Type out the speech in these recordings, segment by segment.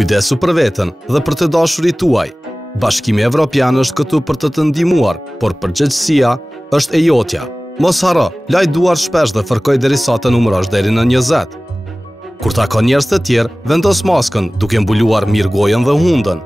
Kujdesu për veten dhe për të dashurit tuaj. Bashkimi Evropian është këtu për të të ndihmuar, por përgjegjësia është e jotja. Mos harro, laj duart shpesh dhe fërkoji derisa të numërosh deri në 20. Kur takon njerëz të tjerë, vendos maskën duke mbuluar mirë gojën dhe hundën.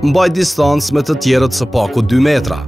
Mbaj distancë me të tjerët së paku 2 metra.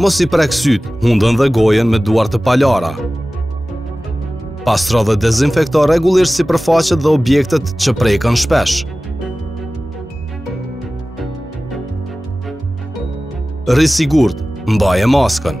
Mos i prek sytë, hundën dhe gojën me duar të palara. Pastro dhe dezinfekto rregullisht sipërfaqet dhe objektet që preken shpesh. Rri i sigurt, mbaje maskën.